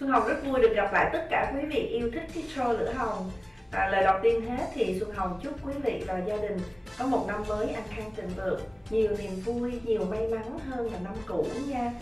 Xuân Hồng rất vui được gặp lại tất cả quý vị yêu thích cái show Lửa Hồng. À, Lời đầu tiên hết thì Xuân Hồng chúc quý vị và gia đình có một năm mới an khang thịnh vượng Nhiều niềm vui, nhiều may mắn hơn là năm cũ nha.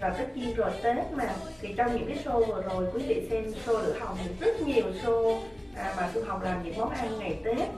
Và tất nhiên rồi Tết mà Thì trong những cái show vừa rồi quý vị xem show Lửa Hồng thì rất nhiều show à, mà Xuân Hồng làm những món ăn ngày Tết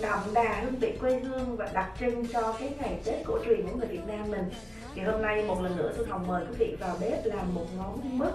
đậm đà hương vị quê hương và đặc trưng cho cái ngày Tết cổ truyền của người Việt Nam mình. Thì hôm nay một lần nữa Xuân Hồng mời quý vị vào bếp làm một món mứt.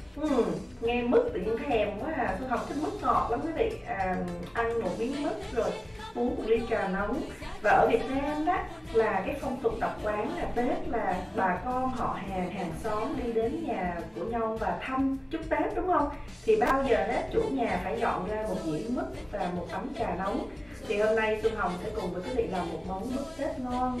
Ừ, nghe mứt tự nhiên thèm quá à. Xuân Hồng thích mứt ngọt lắm quý vị. À, ăn một miếng mứt rồi uống một ly trà nóng. Và ở Việt Nam đó là cái phong tục tập quán là Tết là bà con họ hàng hàng xóm đi đến nhà của nhau và thăm chúc Tết đúng không? Thì bao giờ hết chủ nhà phải dọn ra một dĩa mứt và một ấm trà nóng. Thì hôm nay Xuân Hồng sẽ cùng với quý vị làm một món mứt Tết ngon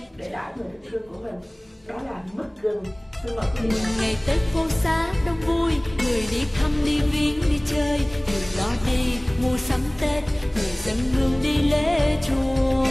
để đãi người thân thương của mình. Đó là mứt gừng xin ngày Tết phố xá đông vui người đi thăm đi viếng đi chơi. Người lo đi mua sắm Tết người dân hương đi lễ chùa.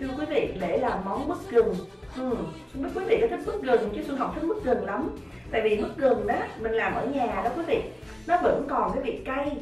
Thưa quý vị để làm món mứt gừng ừ, biết quý vị có thích mứt gừng chứ Xuân Học thích mứt gừng lắm. Tại vì mứt gừng đó mình làm ở nhà đó quý vị. Nó vẫn còn cái vị cay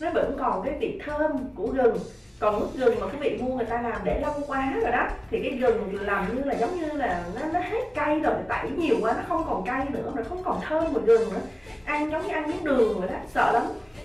nó vẫn còn cái vị thơm của gừng còn mứt gừng mà quý vị mua người ta làm để lâu quá rồi đó, thì cái gừng làm như là giống như là nó nó hết cay rồi, tẩy nhiều quá, nó không còn cay nữa, rồi không còn thơm mùi gừng nữa. Ăn giống như ăn miếng đường rồi đó, sợ lắm.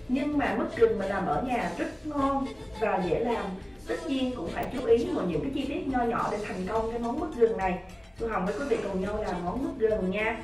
Nhưng mà mứt gừng mà làm ở nhà rất ngon và dễ làm. Tất nhiên cũng phải chú ý một những cái chi tiết nho nhỏ để thành công cái món mứt gừng này. Tôi hồng với quý vị cùng nhau làm món mứt gừng nha.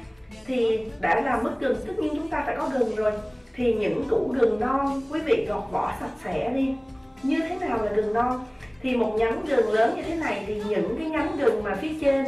Thì đã làm mứt gừng tất nhiên chúng ta phải có gừng rồi. Thì những củ gừng non quý vị gọt vỏ sạch sẽ đi như thế nào là gừng non? Thì một nhánh gừng lớn như thế này thì những cái nhánh gừng mà phía trên,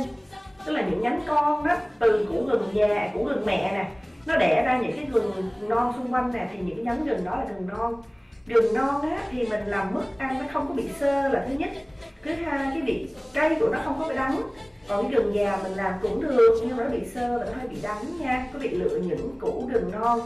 tức là những nhánh con đó, từ củ gừng già củ gừng mẹ nè, nó đẻ ra những cái gừng non xung quanh nè, thì những cái nhánh gừng đó là gừng non. Gừng non á thì mình làm mức ăn nó không có bị sơ là thứ nhất. Thứ hai, cái vị cay của nó không có bị đắng. Còn cái gừng già mình làm cũng được, nhưng mà nó bị sơ và nó hơi bị đắng nha. Quý vị lựa những củ gừng non,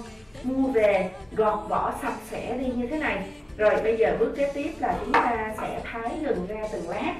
mua về, gọt vỏ sạch sẽ đi như thế này rồi bây giờ bước kế tiếp là chúng ta sẽ thái gừng ra từng lát.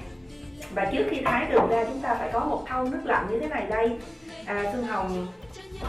Và trước khi thái gừng ra chúng ta phải có một thau nước lạnh như thế này đây. À, xương Hồng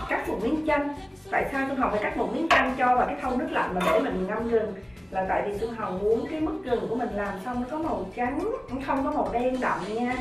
cắt một miếng chanh. Tại sao xương Hồng phải cắt một miếng chanh cho vào cái thau nước lạnh mà để mình ngâm gừng? Là tại vì xương Hồng muốn cái mức gừng của mình làm xong nó có màu trắng không có màu đen đậm nha.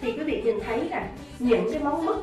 Thì quý vị nhìn thấy nè những cái món mứt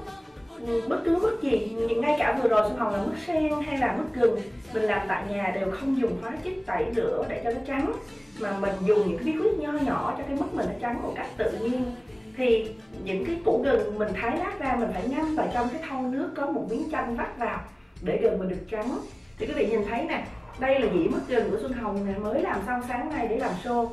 bất cứ mứt gì ngay cả vừa rồi Xuân Hồng là mứt sen hay là mứt gừng, mình làm tại nhà đều không dùng hóa chất tẩy rửa để cho nó trắng. Mà mình dùng những cái bí quyết nho nhỏ cho cái mứt mình nó trắng một cách tự nhiên. Thì những cái củ gừng mình thái lát ra mình phải ngâm vào trong cái thau nước có một miếng chanh vắt vào để gừng mình được trắng. Thì quý vị nhìn thấy nè, đây là dĩ mứt gừng của Xuân Hồng nè, mới làm xong sáng nay để làm xô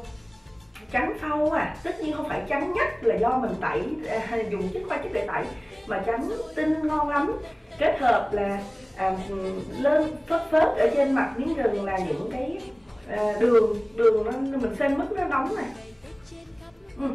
trắng phau à tất nhiên không phải trắng nhất là do mình tẩy à, dùng chất khoa chất để tẩy mà trắng tinh ngon lắm. Kết hợp là à, lên phớt phớt ở trên mặt miếng gừng là những cái à, đường đường nó mình xem mức nó nóng này. Ừ,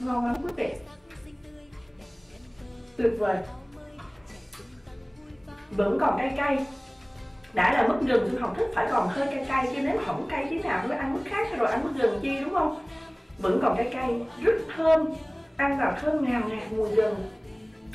ngon lắm quý vị. Tuyệt vời. Vẫn còn cay cay đã là mứt gừng tôi không thích phải còn hơi cay cay chứ nếu không cay thế nào mới ăn mứt khác rồi ăn mứt gừng chi đúng không? Vẫn còn cay cay rất thơm ăn vào thơm ngào ngạt mùi gừng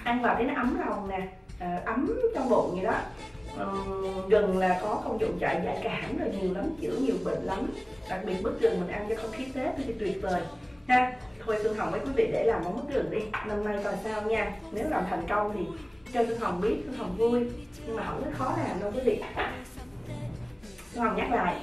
ăn vào thấy nó ấm lòng nè à, ấm trong bụng vậy đó. Ờ, uhm, gừng là có công dụng chạy giải cảm rồi nhiều lắm chữa nhiều bệnh lắm. Đặc biệt mứt gừng mình ăn cho không khí tết thì tuyệt vời. Ha thôi xuân hồng với quý vị để làm món mứt gừng đi. Năm nay coi sao nha. Nếu làm thành công thì cho xuân hồng biết xuân hồng vui. Nhưng mà không có khó làm đâu quý vị xuân hồng nhắc lại,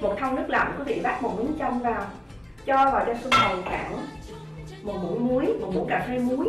một thau nước lạnh quý vị bắt một miếng chanh vào, cho vào cho xuân hồng khoảng một muỗng muối, một muỗng cà phê muối.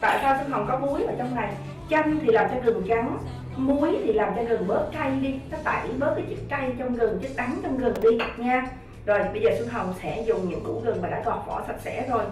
Tại sao xuân hồng có muối ở trong này? Chanh thì làm cho gừng trắng muối thì làm cho gừng bớt cay đi. Nó tẩy bớt cái chất cay trong gừng, chất đắng trong gừng đi, nha. Rồi, bây giờ xuân hồng sẽ dùng những củ gừng mà đã gọt vỏ sạch sẽ rồi.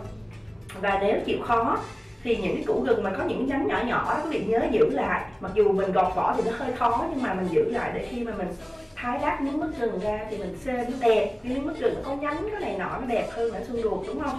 Và nếu chịu khó thì những cái củ gừng mà có những nhánh nhỏ nhỏ đó quý vị nhớ giữ lại, mặc dù mình gọt vỏ thì nó hơi khó, nhưng mà mình giữ lại để khi mà mình thái lát miếng mứt gừng ra thì mình xê nó đẹp. Cái miếng mứt gừng nó có nhánh cái này nọ, nó đẹp hơn là xương ruột, đúng không?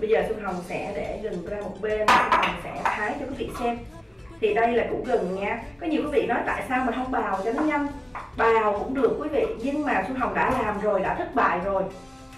Bây giờ xuân hồng sẽ để gừng ra một bên xuân hồng sẽ thái cho quý vị xem. Thì đây là củ gừng nha. Có nhiều quý vị nói tại sao mình không bào cho nó nhanh? Bào cũng được quý vị, nhưng mà xuân hồng đã làm rồi, đã thất bại rồi.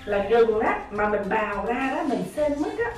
Là gừng á, mà mình bào ra đó, mình xên mứt á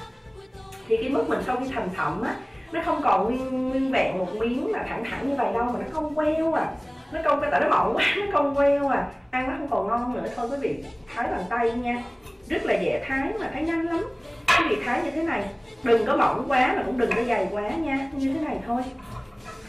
thì cái mức mình sau khi thành phẩm á, nó không còn nguyên nguyên vẹn một miếng mà thẳng thẳng như vậy đâu mà nó cong queo à. Nó cong cái tại nó mỏng quá, nó cong queo à. Ăn nó không còn ngon nữa, thôi quý vị, thái bằng tay nha. Rất là dễ thái mà, thái nhanh lắm. Quý vị thái như thế này, đừng có mỏng quá mà cũng đừng có dày quá nha, như thế này thôi.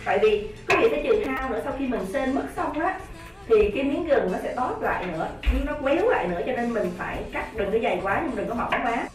Tại vì quý vị sẽ trừ hao nữa, sau khi mình xên mất xong á, thì cái miếng gừng nó sẽ tóp lại nữa, nó quéo lại nữa, cho nên mình phải cắt, đừng có dày quá nhưng đừng có mỏng quá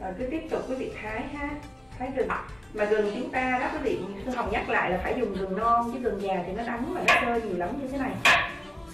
rồi cứ tiếp tục quý vị thái ha, thái gừng mà gừng chúng ta đó, quý vị, Xuân Hồng nhắc lại là phải dùng gừng non, chứ gừng già thì nó đắng và nó chơi nhiều lắm như thế này.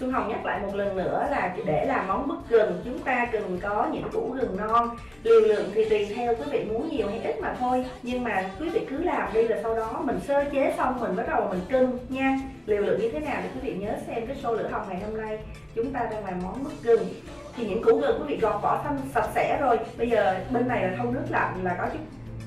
Xuân Hồng nhắc lại một lần nữa là để làm món mứt gừng chúng ta cần có những củ gừng non. Liều lượng thì tùy theo quý vị muốn nhiều hay ít mà thôi, nhưng mà quý vị cứ làm đi là sau đó mình sơ chế xong, mình bắt đầu mình cân nha. Liều lượng như thế nào thì quý vị nhớ xem cái show lửa hồng ngày hôm nay. Chúng ta đang làm món mứt gừng thì những củ gừng quý vị gọt vỏ xanh sạch sẽ rồi. Bây giờ bên này là thau nước lạnh là có chút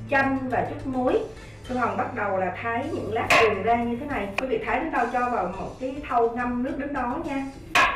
chanh và chút muối. Phương Hồng bắt đầu là thái những lát gừng ra như thế này. Quý vị thái đến đâu cho vào một cái thau ngâm nước đến đó nha.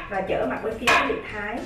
Và chở mặt bên kia quý vị thái.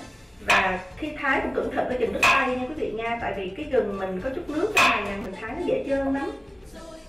Và khi thái cũng cẩn thận cái chừng nước tay nha quý vị nha. Tại vì cái gừng mình có chút nước trong này nè, mình thái nó dễ trơn lắm.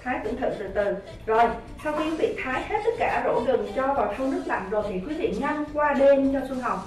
Thái cẩn thận từ từ. Rồi, sau khi quý vị thái hết tất cả rổ gừng cho vào thau nước lạnh rồi Thì quý vị ngâm qua đêm cho Xuân Hồng.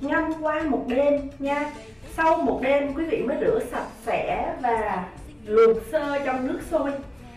Ngâm qua một đêm nha. Sau một đêm, quý vị mới rửa sạch sẽ và luộc sơ trong nước sôi.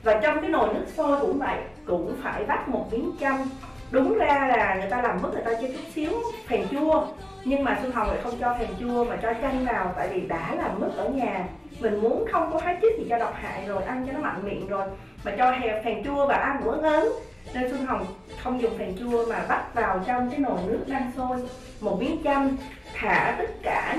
Và trong cái nồi nước sôi cũng vậy, cũng phải vắt một miếng chanh đúng ra là người ta làm mứt người ta cho chút xíu phèn chua. Nhưng mà xuân hồng lại không cho phèn chua mà cho chanh vào, tại vì đã làm mứt ở nhà mình muốn không có hóa chất gì cho độc hại rồi, ăn cho nó mặn miệng rồi, mà cho hẹp phèn chua và ăn bữa ngớn. Nên xuân hồng không dùng phèn chua mà bắt vào trong cái nồi nước đang sôi. Một miếng chanh thả tất cả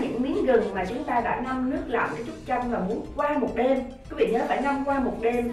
những miếng gừng mà chúng ta đã ngâm nước lạnh cái chút chanh và muốn qua một đêm. Quý vị nhớ phải ngâm qua một đêm.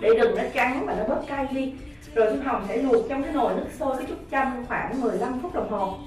Để gừng nó trắng và nó bớt cay đi. Rồi Xuân Hồng sẽ luộc trong cái nồi nước sôi cái chút chanh khoảng 15 phút đồng hồ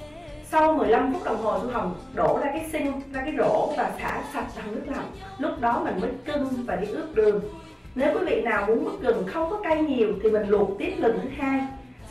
sau 15 phút đồng hồ Xuân Hồng đổ ra cái sinh ra cái rổ và xả sạch bằng nước lạnh. Lúc đó mình mới cưng và đi ướp đường. Nếu quý vị nào muốn mứt gừng không có cay nhiều thì mình luộc tiếp lần thứ hai.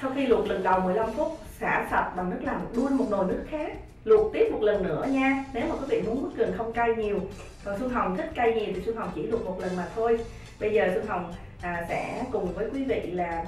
Sau khi luộc lần đầu 15 phút xả sạch bằng nước lạnh đun một nồi nước khác. Luộc tiếp một lần nữa nha nếu mà quý vị muốn mứt gừng không cay nhiều. Còn Xuân Hồng thích cay nhiều thì Xuân Hồng chỉ luộc một lần mà thôi. Bây giờ Xuân Hồng à, sẽ cùng với quý vị là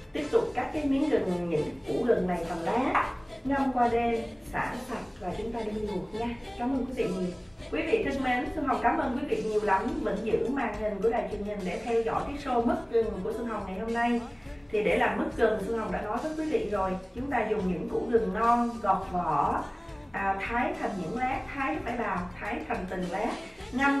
tiếp tục cắt cái miếng gừng những củ gừng này bằng lá ngâm qua đêm xả sạch và chúng ta đi luộc nha. Cảm ơn quý vị nhiều. Quý vị thân mến xuân hồng cảm ơn quý vị nhiều lắm vẫn giữ màn hình của đài truyền hình để theo dõi cái show mất gừng của xuân hồng ngày hôm nay. Thì để làm mất gừng xuân hồng đã nói với quý vị rồi chúng ta dùng những củ gừng non gọt vỏ à, thái thành những lát thái phải bào thái thành từng lát ngâm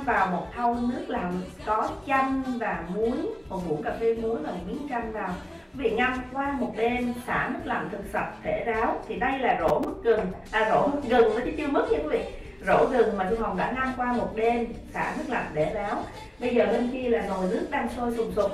vào một thau nước lạnh có chanh và muối một muỗng cà phê muối và một miếng chanh vào vị ngâm qua một đêm, xả nước lạnh thực sạch, thể ráo, thì đây là rổ mứt gừng. À rổ mứt gừng nó chứ chưa mứt nha quý vị. Rổ gừng mà Thu Hồng đã ngâm qua một đêm, xả nước lạnh để ráo. Bây giờ bên kia là nồi nước đang sôi sùng sục.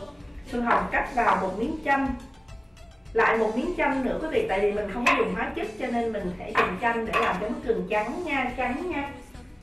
Xuân Hồng cắt vào một miếng chanh lại một miếng chanh nữa quý vị, tại vì mình không có dùng hóa chất, cho nên mình sẽ dùng chanh để làm cho mứt gừng trắng nha trắng nha.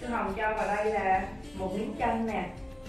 Xuân Hồng cho vào đây là một miếng chanh nè.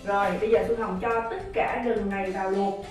Rồi, bây giờ Xuân Hồng cho tất cả gừng này vào luộc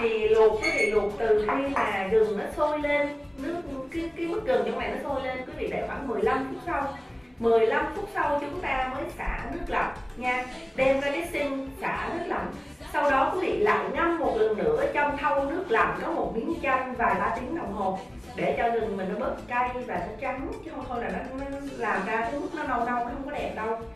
thì luộc quý vị luộc từ khi là gừng nó sôi lên nước cái, cái mức gừng trong này nó sôi lên quý vị để khoảng 15 phút sau. 15 phút sau chúng ta mới xả nước lọc nha. Đem ra cái sinh xả nước lạnh sau đó quý vị lại ngâm một lần nữa trong thau nước lạnh có một miếng chanh vài ba tiếng đồng hồ để cho gừng mình nó bớt cay và nó trắng chứ không thôi là nó, nó làm ra cái mức nó nâu nâu nó không có đẹp đâu.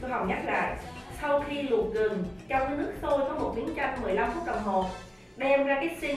Tôi hồng nhắc lại sau khi luộc gừng trong cái nước sôi có một miếng chanh 15 phút đồng hồ đem ra cái xin,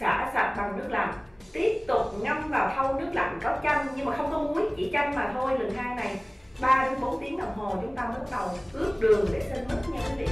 xả sạch bằng nước lạnh. Tiếp tục ngâm vào thau nước lạnh có chanh, nhưng mà không có muối, chỉ chanh mà thôi, lần hai này 3 đến 4 tiếng đồng hồ chúng ta mới bắt đầu ướp đường để xin mứt nha quý vị.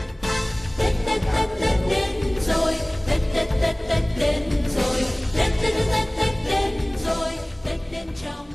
Tết Tết Tết Tết đến rồi Tết Tết Tết Tết đến rồi Tết Tết Tết Tết đến rồi Tết đến trong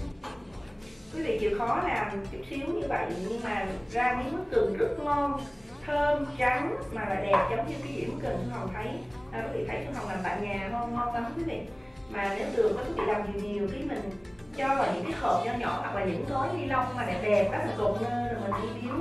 quý vị chịu khó làm chút xíu như vậy, nhưng mà ra miếng mứt gừng rất ngon thơm trắng mà là đẹp giống như cái diễm cần. Gừng Xuân Hồng thấy à, quý vị thấy Xuân Hồng làm tại nhà ngon ngon lắm quý vị. Mà nếu đường có quý vị làm nhiều nhiều cái mình cho vào những cái hộp nhỏ nhỏ hoặc là những gói ni lông mà đẹp đẹp đó mình cột nơ rồi mình đi biếu.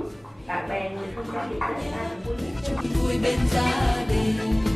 Bạn bè người thân gia đình rất là ta cũng quý. Vui bên gia đình.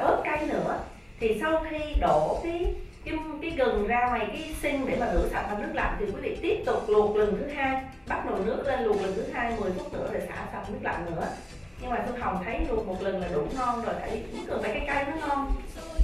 Là cay nữa. Thì sau khi đổ cái cái, cái gừng ra ngoài cái sinh để mà rửa sạch bằng nước lạnh thì quý vị tiếp tục luộc lần thứ hai bắt nồi nước lên luộc lần thứ hai 10 phút nữa để xả sạch nước lạnh nữa. Nhưng mà Phương Hồng thấy luộc một lần là đủ ngon rồi tại vì cũng cần phải cái cay nó ngon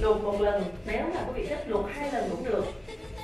luộc một lần nếu mà quý vị thích luộc hai lần cũng được.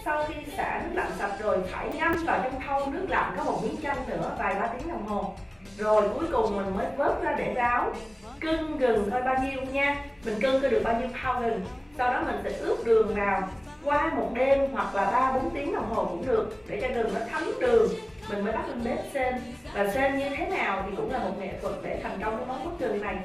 Sau khi xả nước lạnh sạch rồi phải ngâm vào trong thau nước lạnh có một miếng chanh nữa vài ba tiếng đồng hồ. Rồi cuối cùng mình mới vớt ra để ráo cưng gừng thôi bao nhiêu nha. Mình cưng coi được bao nhiêu pound. Gừng sau đó mình sẽ ướp đường vào qua một đêm hoặc là ba bốn tiếng đồng hồ cũng được để cho gừng nó thấm đường mình mới bắt lên bếp xem và xem như thế nào thì cũng là một nghệ thuật để thành công cái món bức trường này.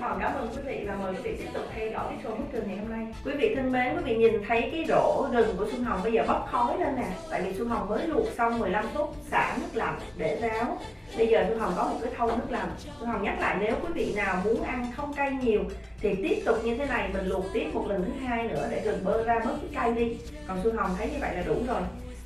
Còn cảm ơn quý vị và mời quý vị tiếp tục theo dõi cái show bức trường ngày hôm nay. Quý vị thân mến, quý vị nhìn thấy cái rổ gừng của xuân hồng bây giờ bốc khói lên nè. Tại vì xuân hồng mới luộc xong 15 phút xả nước lạnh để ráo. Bây giờ xuân hồng có một cái thau nước lạnh. Xuân hồng nhắc lại, nếu quý vị nào muốn ăn không cay nhiều thì tiếp tục như thế này, mình luộc tiếp một lần thứ hai nữa để gừng bơ ra bớt cái cay đi. Còn xuân hồng thấy như vậy là đủ rồi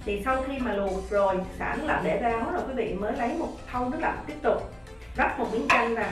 thì sau khi mà luộc rồi xả nước lạnh để ráo rồi quý vị mới lấy một thau nước lạnh tiếp tục. Rắc một miếng chanh vào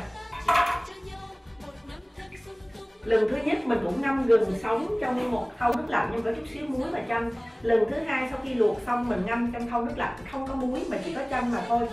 lần thứ nhất mình cũng ngâm gừng sống trong một thau nước lạnh nhưng có chút xíu muối và chanh. Lần thứ hai sau khi luộc xong mình ngâm trong thau nước lạnh. Không có muối mà chỉ có chanh mà thôi.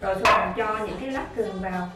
Rồi sau làm cho những cái lát gừng vào.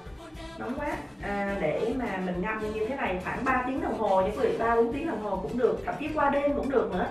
Nóng quá. À, để mà mình ngâm như thế này khoảng 3 tiếng đồng hồ cho quý vị. Ba bốn tiếng đồng hồ cũng được. Thậm chí qua đêm cũng được nữa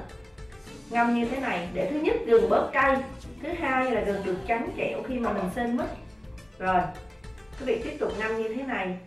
ngâm như thế này, để thứ nhất gừng bớt cay, thứ hai là gừng được trắng trẻo khi mà mình xên mứt. Rồi, quý vị tiếp tục ngâm như thế này.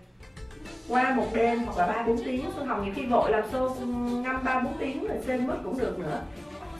Qua một đêm hoặc là ba bốn tiếng xuân hồng nhiều khi vội làm xô, ngâm ba bốn tiếng rồi xên mứt cũng được nữa.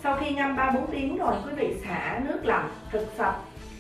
Sau khi ngâm ba bốn tiếng rồi, quý vị xả nước lạnh thực sạch,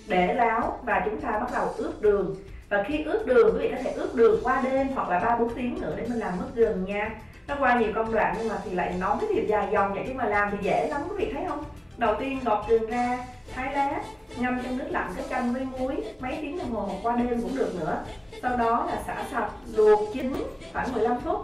để ráo và chúng ta bắt đầu ướp đường. Và khi ướp đường, quý vị có thể ướp đường qua đêm hoặc là ba bốn tiếng nữa để mình làm mứt gừng nha nó qua nhiều công đoạn nhưng mà thì lại nói cái điều dài dòng, vậy chứ mà làm thì dễ lắm, quý vị thấy không? Đầu tiên gọt gừng ra, thái lá ngâm trong nước lạnh cái chanh với muối mấy tiếng đồng hồ, qua đêm cũng được nữa. Sau đó là xả sạch, luộc chín khoảng 15 phút.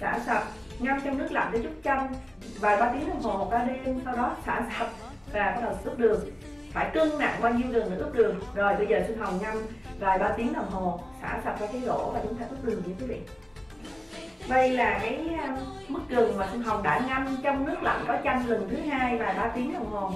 Xả sạch, ngâm trong nước lạnh với chút chanh vài ba tiếng đồng hồ, qua đêm. Sau đó xả sạch và bắt đầu ướp đường. Phải cân nặng bao nhiêu đường để ướp đường. Rồi bây giờ xuân hồng ngâm vài ba tiếng đồng hồ, xả sạch ra cái lỗ và chúng ta ướp đường nha quý vị đây là cái ờ, um, mứt gừng mà Xuân Hồng đã ngâm trong nước lạnh có chanh lần thứ hai và 3 tiếng đồng hồ.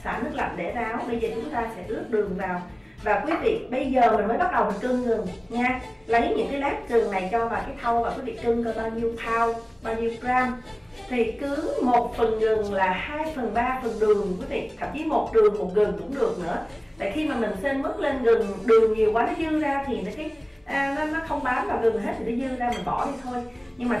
Xả nước lạnh để ráo. Bây giờ chúng ta sẽ ướp đường vào. Và quý vị bây giờ mình mới bắt đầu mình cưng gừng nha. Lấy những cái lát gừng này cho vào cái thau và quý vị cưng coi bao nhiêu thau, bao nhiêu gram. Thì cứ một phần gừng là 2 phần 3 phần đường quý vị. Thậm chí một đường một gừng cũng được nữa. Tại khi mà mình xên mức lên gừng đường nhiều quá nó dư ra thì nó cái à, nó, nó không bám vào gừng hết thì nó dư ra mình bỏ đi thôi. Nhưng mà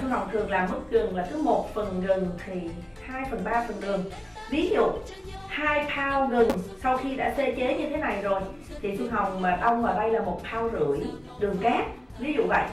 Xuân Hồng thường làm mức gừng là cứ một phần gừng thì 2 phần 3 phần đường ví dụ hai thao gừng sau khi đã sơ chế như thế này rồi thì Xuân Hồng mà đông vào đây là một thao rưỡi đường cát. Ví dụ vậy.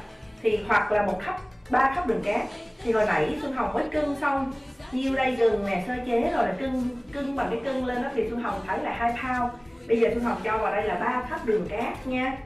Thì hoặc là một khắp ba khắp đường cát. Thì hồi nãy Xuân Hồng mới cân xong nhiêu đây gừng nè sơ chế rồi là cân cân bằng cái cân lên đó thì Xuân Hồng thấy là hai thao bây giờ Xuân Hồng cho vào đây là ba khắp đường cát nha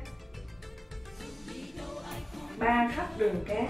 ba khắp đường cát.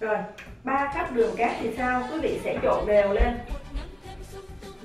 Rồi, ba cốc đường cát thì sao? Quý vị sẽ trộn đều lên.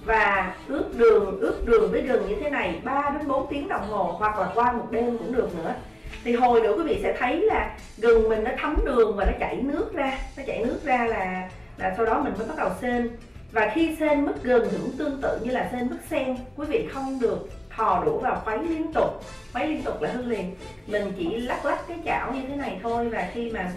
Và ướp đường ướp đường với gừng như thế này 3 đến 4 tiếng đồng hồ hoặc là qua một đêm cũng được nữa. Thì hồi nữa quý vị sẽ thấy là gừng mình nó thấm đường và nó chảy nước ra. Nó chảy nước ra là là sau đó mình mới bắt đầu sên. Và khi sên mứt gừng thì cũng tương tự như là sên mứt sen. Quý vị không được thò đũa vào khuấy liên tục khuấy liên tục là hư liền. Mình chỉ lắc lắc cái chảo như thế này thôi và khi mà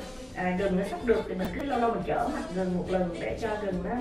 à, gừng nó sắp được thì mình cứ lâu lâu mình chở mặt gừng một lần để cho gừng nó,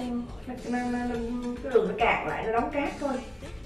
nó, nó, nó, nó cái đường nó cạn lại nó đóng cát thôi.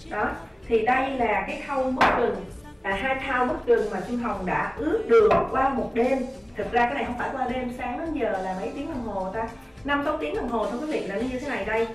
Đó thì đây là cái thau mứt gừng là hai thau mứt gừng mà Xuân Hồng đã ướp đường qua một đêm. Thực ra cái này không phải qua đêm sáng đến giờ là mấy tiếng đồng hồ ta? Năm sáu tiếng đồng hồ thôi quý vị là nó như thế này đây.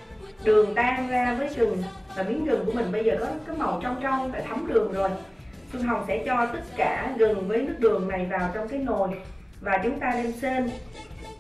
Đường tan ra với gừng và miếng gừng của mình bây giờ có cái màu trong trong và thấm đường rồi. Xuân Hồng sẽ cho tất cả gừng với nước đường này vào trong cái nồi và chúng ta đem sên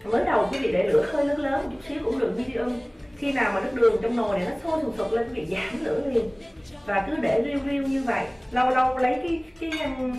mới đầu quý vị để lửa hơi lớn lớn một chút xíu cũng được medium khi nào mà nước đường trong nồi này nó sôi sùng sục lên, quý vị giảm lửa liền. Và cứ để riêu riêu như vậy. Lâu lâu lấy cái cái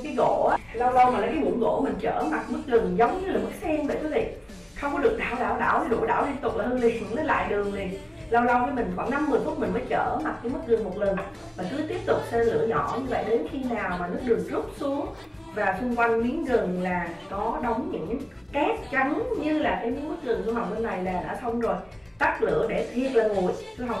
cái gỗ lâu lâu mà lấy cái muỗng gỗ mình chở mặt mức gừng giống như là mức sen vậy quý vị. Không có được đảo đảo đảo, đổ đảo liên tục là hư liền, nó lại đường liền lâu lâu với mình khoảng 5 10 phút mình mới trở mặt cái mức đường một lần. Và cứ tiếp tục xe lửa nhỏ như vậy đến khi nào mà nước đường rút xuống và xung quanh miếng gừng là có đóng những cát trắng như là cái miếng mứt gừng của hồng bên này là đã xong rồi. Tắt lửa để thiệt là nguội. Chú hồng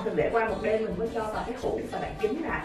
thường để qua một đêm mình mới cho vào cái hũ và đậy chín lại.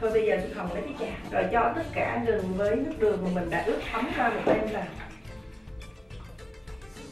Thôi bây giờ chú hồng lấy cái chà rồi cho tất cả gừng với nước đường mà mình đã ướp thấm qua một đêm vào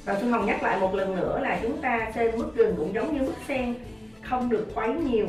và Xuân Hồng nhắc lại một lần nữa là chúng ta trên mức gừng cũng giống như mức sen, không được quấy nhiều,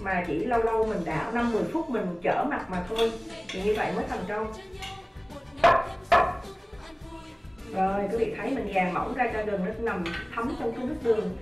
mà chỉ lâu lâu mình đảo 5-10 phút mình chở mặt mà thôi. Thì như vậy mới thành công. Rồi, quý vị thấy mình dàn mỏng ra cho gừng, nó nằm thấm trong cái nước đường.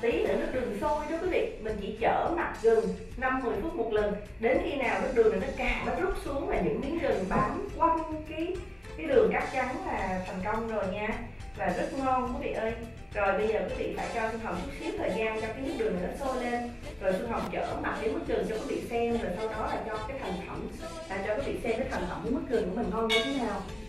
Tí nữa nước đường sôi đó quý vị. Mình chỉ chở mặt gừng 5-10 phút một lần. Đến khi nào nước đường này nó cạn, nó rút xuống là những miếng gừng bám quanh cái cái đường cắt trắng là thành công rồi nha và rất ngon quý vị ơi. Rồi bây giờ quý vị phải cho Xuân Hồng chút xíu thời gian cho cái nước đường này nó sôi lên. Rồi Xuân Hồng chở mặt cái mức gừng cho quý vị xem, rồi sau đó là cho cái thành phẩm là cho quý vị xem cái thành phẩm mứt gừng của mình ngon như thế nào.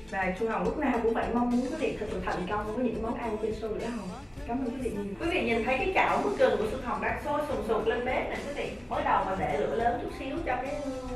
Và Xuân Hồng lúc nào cũng vậy, mong muốn quý vị thật sự thành công với những món ăn trên sôi lửa hồng cảm ơn quý vị nhiều. Quý vị nhìn thấy cái chảo mức gừng của Xuân Hồng đang sôi sùng sục lên bếp này quý vị mới đầu mà để lửa lớn chút xíu cho cái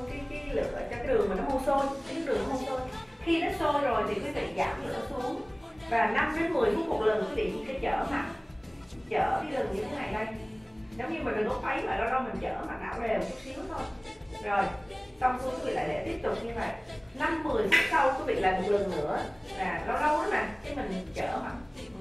cái cái lửa, cho cái đường mà nó hôn sôi, cái đường nó hôn sôi. Khi nó sôi rồi thì quý vị giảm lửa xuống và 5 đến 10 phút một lần, quý vị chỉ cái chở mặt, chở cái lần như thế này đây. Giống như mình đừng có khuấy mà đâu đâu mình chở mặt đảo đều chút xíu thôi. Rồi, xong xuôi quý vị lại để tiếp tục như vậy. Năm, mười phút sau quý vị làm một lần nữa. Là lâu lâu đó mà, cái mình chở mặt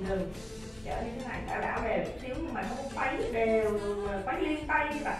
ngừng chở như thế này đảo đảo đều chút xíu nhưng mà không khuấy, đều, khuấy liên tay như vậy.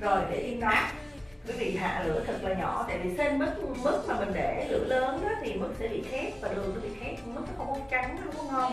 Rồi, để yên đó quý vị hạ lửa thật là nhỏ tại vì xên mức mức mà mình để lửa lớn đó, thì mức sẽ bị khét và đường nó bị khét. Mức nó không có trắng nó không? Có ngon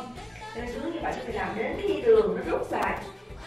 nên cứ như vậy quý vị làm đến khi đường nó rút lại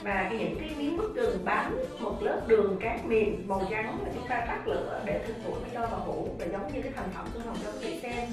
và những cái miếng mứt đường bám một lớp đường cát mềm màu trắng mà chúng ta tắt lửa để thịt nguội nó cho vào hũ và giống như cái thành phẩm tôi hồng cho quý vị xem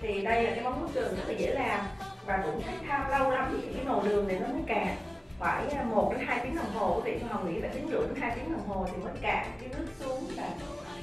thì đây là cái món mứt đường rất là dễ làm và cũng khách tham lâu lắm thì cái màu đường này nó mới cạn phải à, một đến hai tiếng đồng hồ. Thì cho hồng nghĩ là tiếng rưỡi đến hai tiếng đồng hồ thì mới cạn cái nước xuống và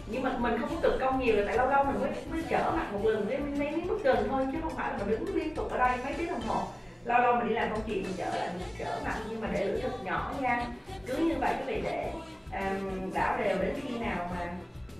nhưng mà mình không có cực công nhiều là tại lâu lâu mình mới mới chở mặt một lần lấy mấy miếng bức gừng thôi chứ không phải là mình đứng liên tục ở đây mấy tiếng đồng hồ. Lâu lâu mình đi làm công chuyện mình chở lại mình chở mặt nhưng mà để lửa thật nhỏ nha. Cứ như vậy các vị để um, đảo đều đến khi nào mà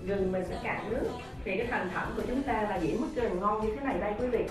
gừng mình sẽ cạn nước thì cái thành phẩm của chúng ta là dĩa mứt gừng ngon như thế này đây quý vị.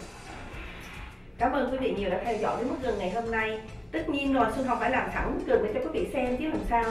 Cảm ơn quý vị nhiều đã theo dõi cái mứt gừng ngày hôm nay tất nhiên rồi, xuân không phải làm thẳng mứt gừng để cho quý vị xem chứ làm sao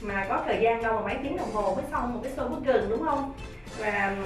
mà có thời gian đâu mà mấy tiếng đồng hồ mới xong một cái xôi mứt gừng đúng không? Và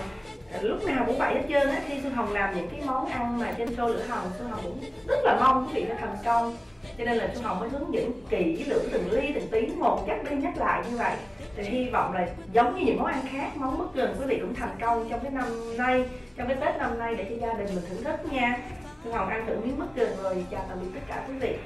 ờ, lúc nào cũng vậy hết trơn á, khi xuân hồng làm những cái món ăn mà trên show lửa hồng, xuân hồng cũng rất là mong quý vị nó thành công. Cho nên là xuân hồng mới hướng dẫn kỹ lưỡng, từng ly, từng tí, một nhắc đi nhắc lại như vậy. Thì hy vọng là giống như những món ăn khác, món mứt gừng quý vị cũng thành công trong cái năm nay, trong cái tết năm nay để cho gia đình mình thưởng thức nha. Xuân hồng ăn thử miếng mứt gừng rồi, chào tạm biệt tất cả quý vị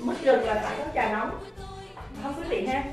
mứt gừng là phải có trà nóng. Không quý vị ha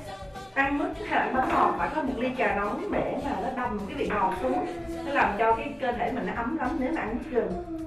ăn mứt hay là bánh ngọt, phải có một ly trà nóng để mà nó đầm cái vị ngọt xuống. Nó làm cho cái cơ thể mình nó ấm lắm nếu mà ăn mứt gừng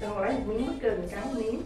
rồi lấy một miếng mứt gừng cắn một miếng.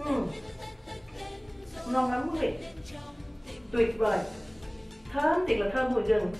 Uhm. ngon lắm quý vị. Tuyệt vời. Thơm thì là thơm mùi gừng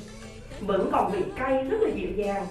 vẫn còn vị cay rất là dịu dàng.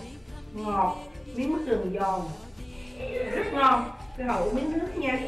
Ngọt, miếng mứt gừng giòn. Rất ngon hồng hậu miếng nước nha.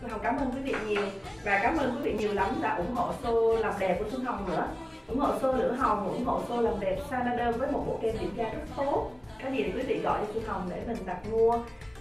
Xuân Hồng cảm ơn quý vị nhiều. Và cảm ơn quý vị nhiều lắm đã ủng hộ xô làm đẹp của Xuân Hồng nữa. Ủng hộ xô lửa hồng, ủng hộ xô làm đẹp Sanadol với một bộ kem dưỡng da rất tốt. Có gì thì quý vị gọi cho Xuân Hồng để mình đặt mua.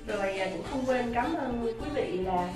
Rồi à, cũng không quên cảm ơn quý vị là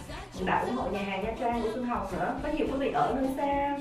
đã ủng hộ nhà hàng Nha Trang của Xuân Hồng nữa. Có nhiều quý vị ở nơi xa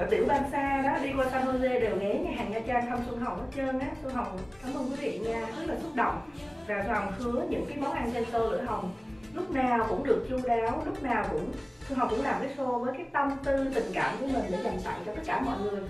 và tiểu bang xa đó, đi qua San Jose đều ghé nhà hàng Nha Trang thăm Xuân Hồng hết trơn á. Xuân Hồng, cảm ơn quý vị nha, rất là xúc động. Và Xuân Hồng hứa những cái món ăn trên tô lửa hồng, lúc nào cũng được chu đáo, lúc nào cũng, Xuân Hồng cũng làm cái show với cái tâm tư, tình cảm của mình để dành tặng cho tất cả mọi người.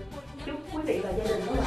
Chúc quý vị và gia đình có một